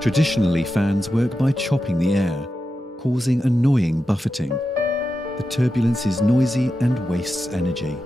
Traditionally, fans work by chopping the air, causing annoying buffeting. The turbulence is noisy and wastes energy.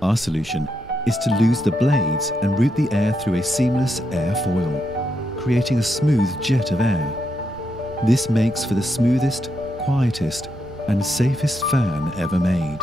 Our solution is to lose the blades and route the air through a seamless airfoil, creating a smooth jet of air. This makes for the smoothest, quietest, and safest fan ever made.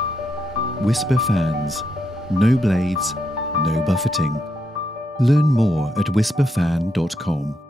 Whisper fans. No blades, no buffeting. Learn more at whisperfan.com.